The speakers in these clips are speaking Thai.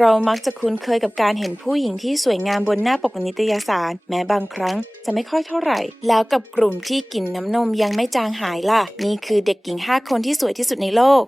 เรามักจะคุ้นเคยกับการเห็นผู้หญิงที่สวยงามบนหน้าปกนิตยสาร แม้บางครั้งจะไม่ค่อยเท่าไหร่ แล้วกับกลุ่มที่กลิ่นน้ำนมยังไม่จางหายล่ะ นี่คือเด็กหญิง 5 คนที่สวยที่สุดในโลก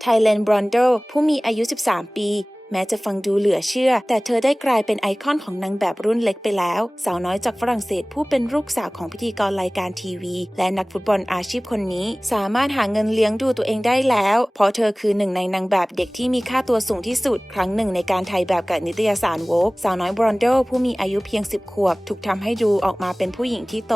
ไทเลนบรอนโดผู้มีอายุ 13 ปี แม้จะฟังดูเหลือเชื่อ แต่เธอได้กลายเป็นไอคอนของนางแบบรุ่นเล็กไปแล้ว สาวน้อยจากฝรั่งเศสผู้เป็นลูกสาวของพิธีกรรายการทีวี และนักฟุตบอลอาชีพคนนี้ สามารถหาเงินเลี้ยงดูตัวเองได้แล้ว เพราะเธอคือหนึ่งในนางแบบเด็กที่มีค่าตัวสูงที่สุด ครั้งหนึ่งในการถ่ายแบบกับนิตยสารโวกสาวน้อยบรอนโดผู้มีอายุเพียง 10 ขวบ ถูกทำให้ดูออกมาเป็นผู้หญิงที่โต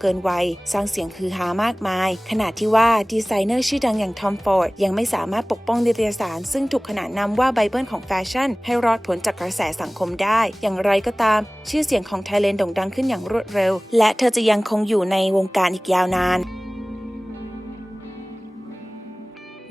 เกินวัย สร้างเสียงฮือฮามากมาย ขณะที่ว่าดีไซเนอร์ชื่อดังอย่างทอมฟอร์ดยังไม่สามารถปกป้องนิตยสาร ซึ่งถูกขนานนามว่าไบเบิลของแฟชั่นให้รอดพ้นจากกระแสสังคมได้ อย่างไรก็ตาม ชื่อเสียงของไทเลนโด่งดังขึ้นอย่างรวดเร็ว และเธอจะยังคงอยู่ในวงการอีกยาวนาน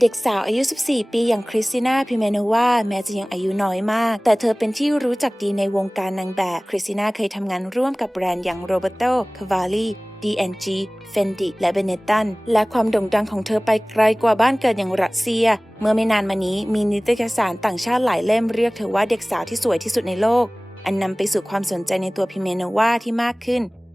เด็กสาวอายุ 14 ปีอย่างคริสติน่าพิเมโนวาแม้จะยังอายุน้อยมาก แต่เธอเป็นที่รู้จักดีในวงการนางแบบ คริสติน่าเคยทำงานร่วมกับแบรนด์อย่างโรเบโตคาวาลี D&G, Fendi และ Benetton และความโด่งดังของเธอไปไกลกว่าบ้านเกิดอย่างรัสเซีย เมื่อไม่นานมานี้มีนิตยสารต่างชาติหลายเล่มเรียกเธอว่าเด็กสาวที่สวยที่สุดในโลก อันนำไปสู่ความสนใจในตัวพิเมโนวาที่มากขึ้น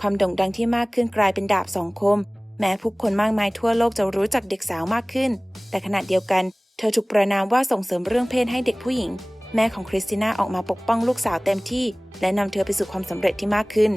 ความโด่งดังที่มากขึ้นกลายเป็นดาบสองคม แม้ผู้คนมากมายทั่วโลกจะรู้จักเด็กสาวมากขึ้น แต่ขณะเดียวกัน เธอถูกประนามว่าส่งเสริมเรื่องเพศให้เด็กผู้หญิง แม่ของคริสติน่าออกมาปกป้องลูกสาวเต็มที่ และนำเธอไปสู่ความสำเร็จที่มากขึ้น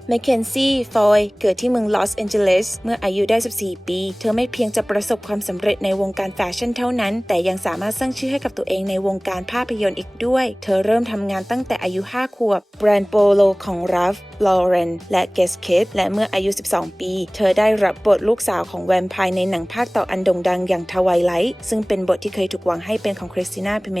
แมคเคนซี่ฟอยเกิดที่เมืองลอสแอนเจลิสเมื่ออายุได้ 14 ปี เธอไม่เพียงจะประสบความสำเร็จในวงการแฟชั่นเท่านั้น แต่ยังสามารถสร้างชื่อให้กับตัวเองในวงการภาพยนตร์อีกด้วย เธอเริ่มทำงานตั้งแต่อายุ 5 ขวบ แบรนด์โปโลของรัฟลอเรนและเกสเคทและเมื่ออายุ 12 ปี เธอได้รับบทลูกสาวของแวมไพร์ในหนังภาคต่ออันโด่งดังอย่างทวายไลท์ซึ่งเป็นบทที่เคยถูกวางให้เป็นของคริสติน่าพิเม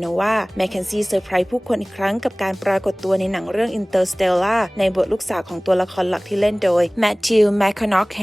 โนวาแมคเคนซี่เซอร์ไพรส์ผู้คนอีกครั้งกับการปรากฏตัวในหนังเรื่อง Interstellar ในบทลูกสาวของตัวละครหลักที่เล่นโดยแมทธิวแมคคอนอคเฮ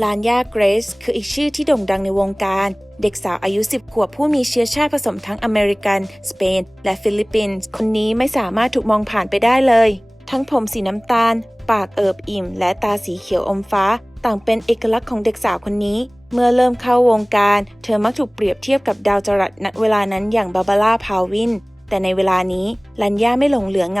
ลานยาเกรซคืออีกชื่อที่โด่งดังในวงการ เด็กสาวอายุ 10 ขวบผู้มีเชื้อชาติผสมทั้งอเมริกัน สเปน และฟิลิปปินส์ คนนี้ไม่สามารถถูกมองผ่านไปได้เลย ทั้งผมสีน้ำตาล ปากเอิบอิ่ม และตาสีเขียวอมฟ้า ต่างเป็นเอกลักษณ์ของเด็กสาวคนนี้ เมื่อเริ่มเข้าวงการ เธอมักถูกเปรียบเทียบกับดาวจรัสณเวลานั้นอย่างบาบาร่าพาวิน แต่ในเวลานี้ลัญญาไม่หลงเหลือเง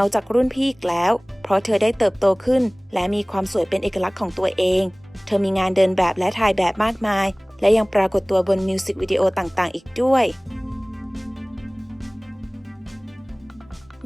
าจากรุ่นพี่อีกแล้ว เพราะเธอได้เติบโตขึ้น และมีความสวยเป็นเอกลักษณ์ของตัวเอง เธอมีงานเดินแบบและถ่ายแบบมากมาย และยังปรากฏตัวบนมิวสิกวิดีโอต่างๆ อีกด้วย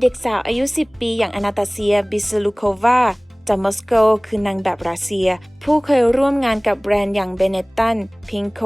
เด็กสาวอายุ 10 ปีอย่างอนาตาเซีย บิสลูโควาจากมอสโกคือนางแบบรัสเซีย ผู้เคยร่วมงานกับแบรนด์อย่างเบเนตัน พิงโค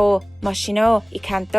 มอชิโนอิคันโต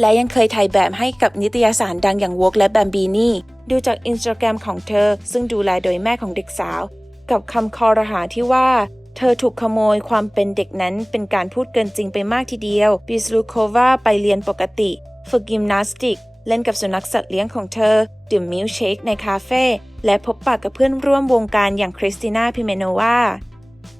และยังเคยถ่ายแบบให้กับนิตยสารดังอย่าง Vogue และ Bambini ดูจากอินสตาแกรมของเธอ ซึ่งดูแลโดยแม่ของเด็กสาว กับคำคอรหาที่ว่า เธอถูกขโมยความเป็นเด็กนั้นเป็นการพูดเกินจริงไปมากทีเดียวบิสลูโควาไปเรียนปกติ ฝึกยิมนาสติก เล่นกับสุนัขสัตว์เลี้ยงของเธอ ดื่มมิลเชคในคาเฟ่และพบปะกับเพื่อนร่วมวงการอย่างคริสติน่าพิเมโนวา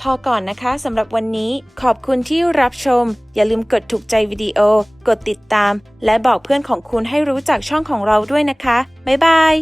พอก่อนนะคะสำหรับวันนี้ขอบคุณที่รับชม อย่าลืมกดถูกใจวิดีโอ กดติดตาม และบอกเพื่อนของคุณให้รู้จักช่องของเราด้วยนะคะ บ๊ายบาย